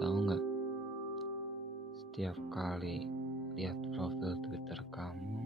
Tahu nggak? Setiap kali lihat profil Twitter kamu,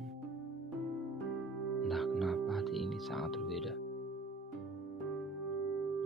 entah kenapa hati ini sangat berbeda.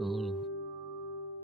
Dulu,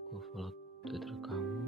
ku follow Twitter kamu,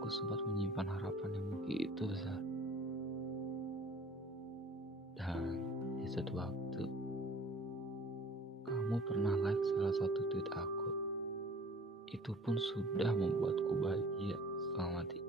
aku sempat menyimpan harapan yang begitu besar. Dan di suatu waktu, kamu pernah like salah satu tweet aku itu pun sudah membuatku bahagia selama di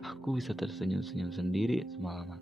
Aku bisa tersenyum-senyum sendiri semalaman.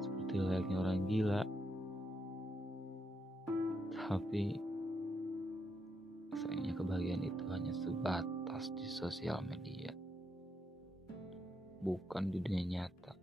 Seperti layaknya orang gila. Tapi sayangnya kebahagiaan itu hanya sebatas di sosial media. Bukan di dunia nyata.